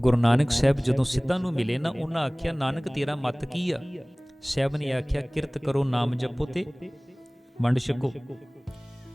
ਗੁਰੂ ਨਾਨਕ ਸਾਹਿਬ ਜਦੋਂ ਸਿੱਧਾਂ ਨੂੰ ਮਿਲੇ ਨਾ, ਉਹਨਾਂ ਆਖਿਆ, ਨਾਨਕ, ਤੇਰਾ ਮਤ ਕੀ ਆ? ਸਾਹਿਬ ਨੇ ਆਖਿਆ, ਕਿਰਤ ਕਰੋ, ਨਾਮ ਜਪੋ ਤੇ ਵੰਡ ਛਕੋ।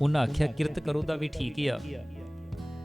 ਉਹਨਾਂ ਆਖਿਆ, ਕਿਰਤ ਕਰੋ ਦਾ ਵੀ ਠੀਕ ਆ,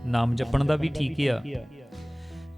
ਨਾਮ ਜਪਣ ਦਾ ਵੀ ਠੀਕ ਆ।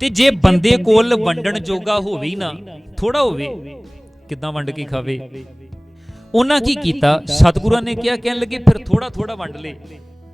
ਤੇ ਜੇ ਬੰਦੇ ਕੋਲ ਵੰਡਣ ਜੋਗਾ ਹੋਵੇ ਹੀ ਨਾ ਥੋੜਾ ਹੋਵੇ, ਕਿੱਦਾਂ ਵੰਡ ਕੇ ਖਾਵੇ? ਉਹਨਾਂ ਕੀ ਕੀਤਾ? ਸਤਿਗੁਰਾਂ ਨੇ ਕਿਹਾ, ਕਹਿਣ ਲੱਗੇ, ਫਿਰ ਥੋੜਾ ਥੋੜਾ ਵੰਡ ਲੈ।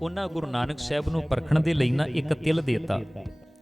ਉਹਨਾਂ ਗੁਰੂ ਨਾਨਕ ਸਾਹਿਬ ਨੂੰ ਪਰਖਣ ਦੇ ਲਈ ਨਾ ਇੱਕ ਤਿਲ ਦੇਤਾ।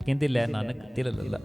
ਕਹਿੰਦੇ ਲੈ ਨਾਨਕ ਤਿਲ ਲੱਲਾ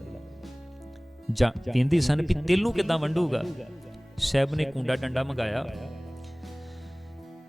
ਜਾਂ ਕਹਿੰਦੇ ਸਨ ਵੀ ਤਿਲ ਨੂੰ ਕਿੱਦਾਂ ਵੰਡੂਗਾ? ਸਾਹਿਬ ਨੇ ਕੁੰਡਾ ਡੰਡਾ ਮੰਗਾਇਆ।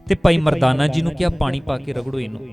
ਤੇ ਭਾਈ ਮਰਦਾਨਾ ਜੀ ਨੂੰ ਕਿਹਾ ਪਾਣੀ ਪਾ ਕੇ ਰਗੜੋ ਇਹਨੂੰ।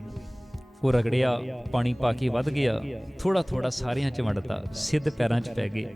ਉਹ ਰਗੜਿਆ ਪਾਣੀ ਪਾ ਕੇ ਵੱਧ ਗਿਆ। ਥੋੜਾ ਥੋੜਾ ਸਾਰਿਆਂ 'ਚ ਵੰਡਤਾ ਸਿੱਧ ਪੈਰਾਂ 'ਚ ਪੈ ਗਏ।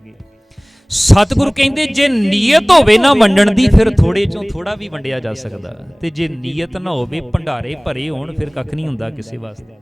ਸਤਿਗੁਰੂ ਕਹਿੰਦੇ ਜੇ ਨੀਅਤ ਹੋਵੇ ਨਾ ਵੰਡਣ ਦੀ ਫਿਰ ਥੋੜੇ ਚੋਂ ਥੋੜਾ ਵੀ ਵੰਡਿਆ ਜਾ ਸਕਦਾ। ਤੇ ਜੇ ਨੀਅਤ ਨਾ ਹੋਵੇ ਭੰਡਾਰੇ ਭਰੇ ਹੋਣ ਫਿਰ ਕੱਖ ਨਹੀਂ ਹੁੰਦਾ ਕਿਸੇ ਵਾਸਤੇ।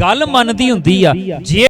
ਗੱਲ ਮੰਨਦੀ ਹੁੰਦੀ ਆ। ਜੇ